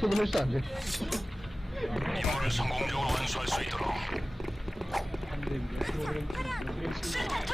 소금 헬스 안 돼. 임무를 성공적으로 완수할 수 있도록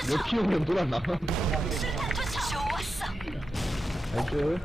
몇 킬로그램 돌았나? 좋았어. 나이스.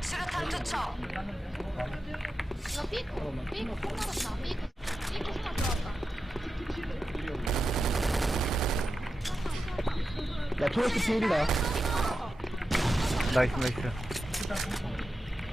수류탄 투척. 이거 삐고 삐고 콩 삐고 삐고 수나 들어왔다 야, 초록색 필이다. 나이스 나이스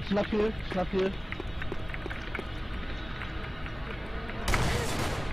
스나필, 스나필.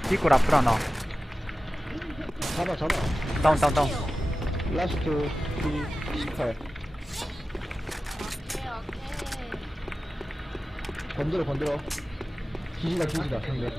삐꾸 라플 하나 잡아, 잡아. 다운 다운 다운 라스트 필 18. 오케이 오케이 건드려, 건드려. 기지다, 기지다, 상대.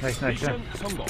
나이스 나이스 성공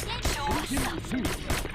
할수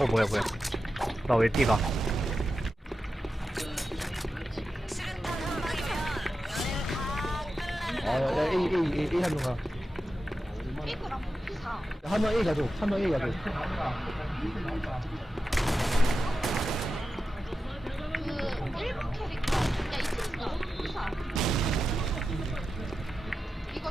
어 뭐야 뭐야 나왜 띠가 아, 야, 야, A, A, A, A 한명 가. 한 명 A 가줘. 한 명 A 가줘.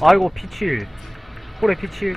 아이고 P7. 홀에 P7.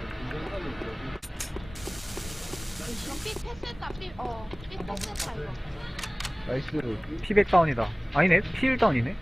피백 다운이다. 아니네 P1 다운이네?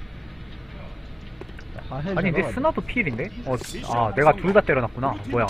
아, 아니 내 스나도 P1인데? 어, 아 내가 둘 다 때려놨구나. 뭐야.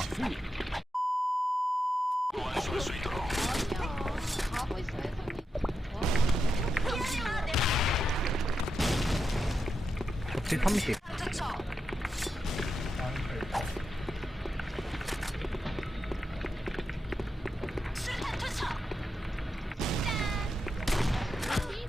저 P30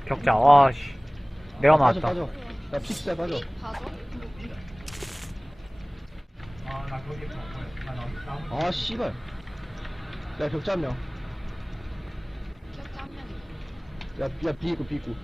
격자 와씨 내가 빠져, 맞았다 빠져. 야, 픽스야, 빠져. 봐줘 아, 씨발. 야, 격자 한 명. 기억자 한 명이 야, 야, 비있고.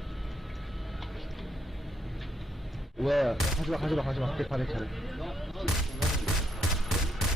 왜, 가지마, 가지마, 가지마. 대파, 대파.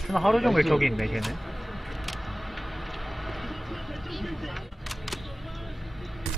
스나 하루 종일. 저기 있네 쟤는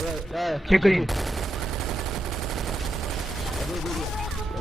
야, 야, 야,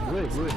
뭐야, 뭐야.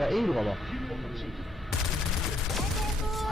야, A로 가봐.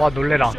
와 놀래라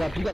야, 비가.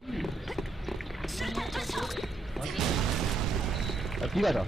야, 비 가자.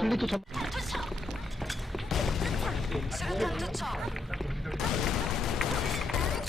클리토 참. 수류탄 투척.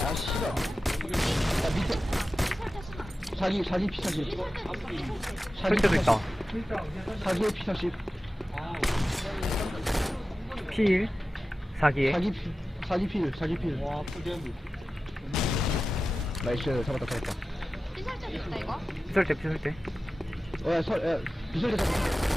아, 씨발. 야, 밑에. 자기, 자기 피 40. 자기 설때도 있다 자기의 피 40. P1 사기에 자기 피, 자기 필, 자기 필. 나이스, 잡았다, 잡았다. 피살짝 있다 이거 피설때 피설때 어, 야, 설, 야, 비설대 잡았다.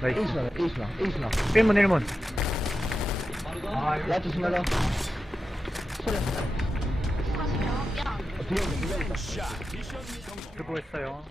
나이스 에이스나, 에이스나, 에이스나. 1문 1문 라트 스나다. 소리. 40명 야 어, 뒤에, 뒤에 있다. 샷 미션 성공 수고했어요